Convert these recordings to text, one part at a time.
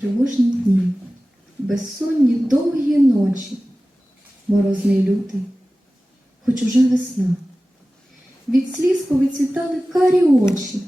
Тривожні дні, безсонні довгі ночі, морозний лютий, хоч уже весна. Від сліз повицвітали карі очі,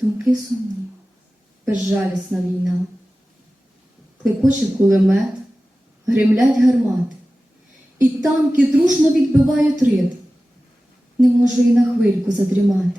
думки сумні, безжалісна війна. Клепоче кулемет, гримлять гармати, і танки дружно відбивають рит. Не можу і на хвильку задрімати.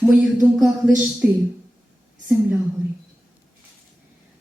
В моїх думках лиш ти, земля горить.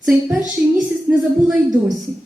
Цей перший місяць не забула й досі,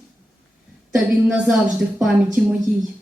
та він назавжди в пам'яті моїй.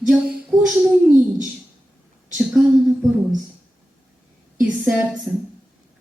Я кожну ніч чекала на порозі, і серцем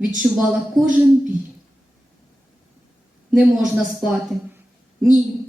відчувала кожен біль. Не можна спати, ні,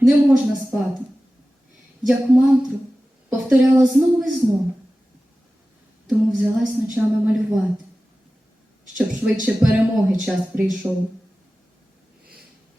не можна спати. Як мантру повторяла знову і знову, тому взялась ночами малювати, щоб швидше перемоги час прийшов.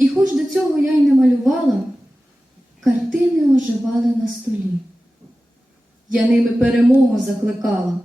І хоч до цього я й не малювала, картини оживали на столі. Я ними перемогу закликала,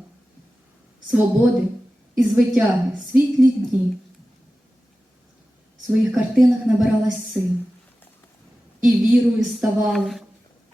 свободи і звитяги, світлі дні. В своїх картинах набиралась сил і вірою ставала,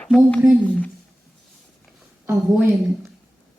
мов граніт. А воїни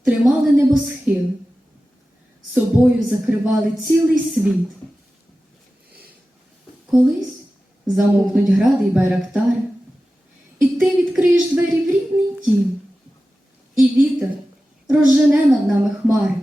тримали небосхил, собою закривали цілий світ. Колись замовкнуть гради й байрактари, і ти відкриєш двері в рідний дім, і вітер розжене над нами хмари,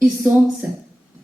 і сонце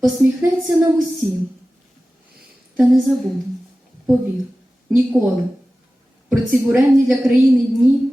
посміхнеться нам усім. Та не забуду, повір, ніколи про ці буремні для країни дні,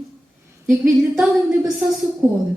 як відлітали в небеса соколи,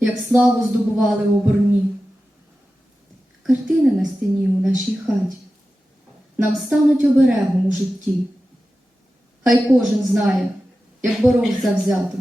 як славу здобували оборні. Картини на стіні у нашій хаті нам стануть оберегом у житті. Хай кожен знає, як боровсь завзято,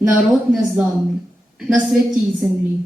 народ незламний на святій землі.